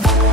Bye.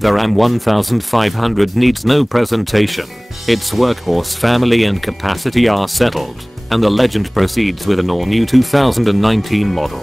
The Ram 1500 needs no presentation. Its workhorse family and capacity are settled, and the legend proceeds with an all-new 2019 model.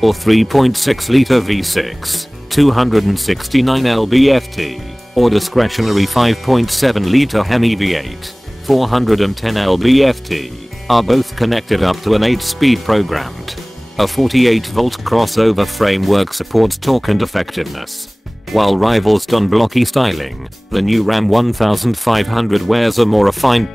Or 3.6 litre V6, 269 lb-ft, or discretionary 5.7 litre Hemi V8, 410 lb-ft, are both connected up to an 8-speed programmed. A 48 volt crossover framework supports torque and effectiveness. While rivals don blocky styling, the new Ram 1500 wears a more refined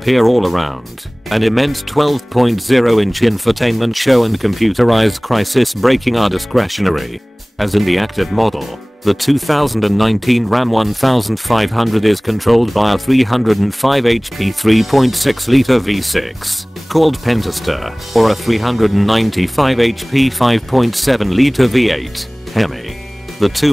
peer all around. An immense 12.0 inch infotainment show and computerized crisis braking are discretionary. As in the active model, the 2019 Ram 1500 is controlled by a 305 HP 3.6 litre V6 called Pentastar or a 395 HP 5.7 litre V8 Hemi. The two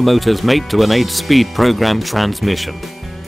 motors mate to an 8-speed program transmission.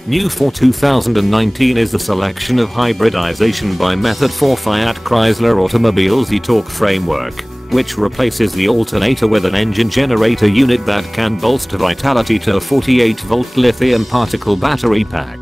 New for 2019 is the selection of hybridization by Method for Fiat Chrysler Automobiles e-torque framework, which replaces the alternator with an engine generator unit that can bolster vitality to a 48 volt lithium particle battery pack.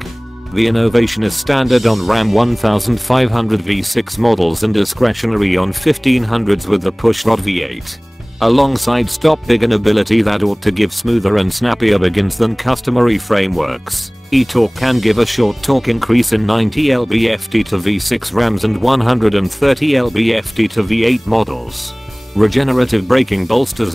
The innovation is standard on Ram 1500 V6 models and discretionary on 1500s with the pushrod V8 alongside stop begin ability that ought to give smoother and snappier begins than customary frameworks. eTorque can give a short torque increase in 90 lb-ft to V6 Rams and 130 lb-ft to V8 models. Regenerative braking bolsters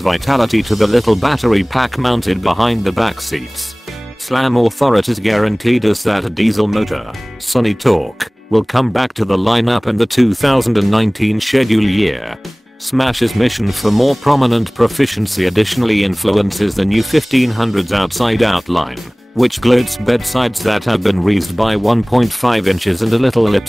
vitality to the little battery pack mounted behind the back seats. Slam authorities guaranteed us that a diesel motor, sans eTorque, will come back to the lineup in the 2019 schedule year. Smash's mission for more prominent proficiency additionally influences the new 1500's outside outline, which gloats bedsides that have been raised by 1.5 inches and a little lip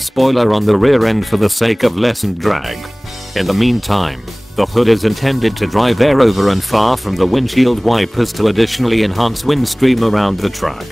spoiler on the rear end for the sake of lessened drag. In the meantime, the hood is intended to drive air over and far from the windshield wipers to additionally enhance windstream around the truck.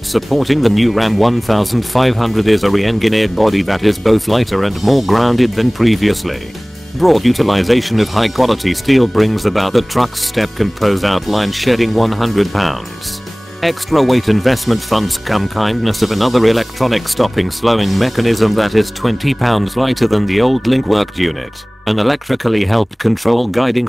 Supporting the new Ram 1500 is a re-engineered body that is both lighter and more grounded than previously. Broad utilization of high quality steel brings about the truck's step compose outline shedding 100 pounds. Extra weight investment funds come kindness of another electronic stopping slowing mechanism that is 20 pounds lighter than the old link worked unit. An electrically helped control guiding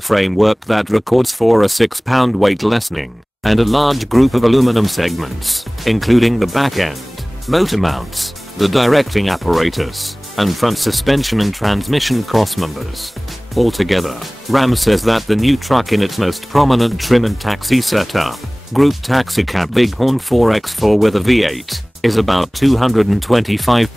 framework that records for a 6 pound weight lessening. And a large group of aluminum segments, including the back end, motor mounts, the directing apparatus, and front suspension and transmission crossmembers. Altogether, Ram says that the new truck in its most prominent trim and taxi setup, Group Taxi Cab Bighorn 4X4 with a V8, is about 225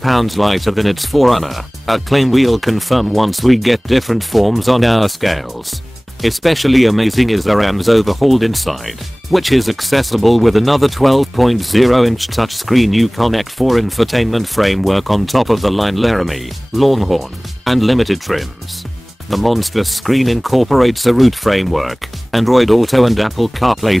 pounds lighter than its forerunner, a claim we'll confirm once we get different forms on our scales. Especially amazing is the Ram's overhauled inside, which is accessible with another 12.0 inch touchscreen Uconnect 4 infotainment framework on top of the line Laramie, Longhorn, and limited trims. The monstrous screen incorporates a root framework, Android Auto and Apple CarPlay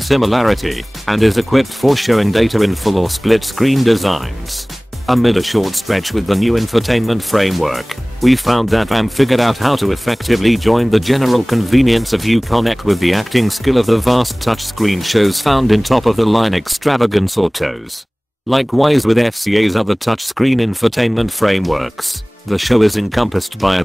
similarity, and is equipped for showing data in full or split screen designs. Amid a short stretch with the new infotainment framework, we found that Ram figured out how to effectively join the general convenience of Uconnect with the acting skill of the vast touchscreen shows found in top of the line extravagance autos. Likewise with FCA's other touchscreen infotainment frameworks, the show is encompassed by a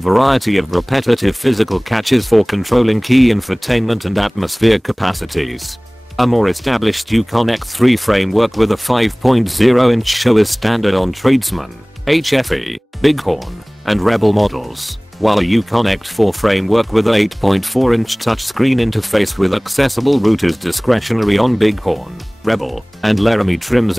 variety of repetitive physical catches for controlling key infotainment and atmosphere capacities. A more established Uconnect 3 framework with a 5.0 inch show is standard on Tradesman, HFE, Bighorn, and Rebel models, while a Uconnect 4 framework with a 8.4 inch touchscreen interface with accessible route is discretionary on Bighorn, Rebel, and Laramie trims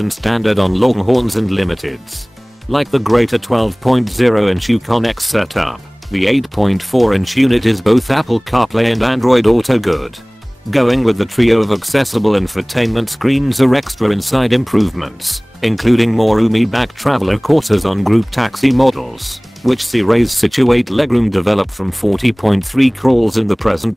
and standard on Longhorns and Limiteds. Like the greater 12.0 inch Uconnect setup, The 8.4 inch unit is both Apple CarPlay and Android Auto good. Going with the trio of accessible infotainment screens are extra inside improvements, including more roomy back traveler quarters on group taxi models, which see raised situate legroom develop from 40.3 crawls in the present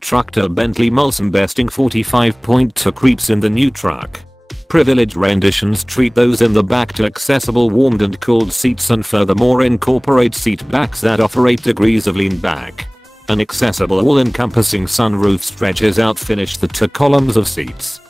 truck to Bentley Mulsanne besting 45.2 creeps in the new truck. Privilege renditions treat those in the back to accessible warmed and cooled seats and furthermore incorporate seat backs that offer 8 degrees of lean back. An accessible all-encompassing sunroof stretches out finish the two columns of seats.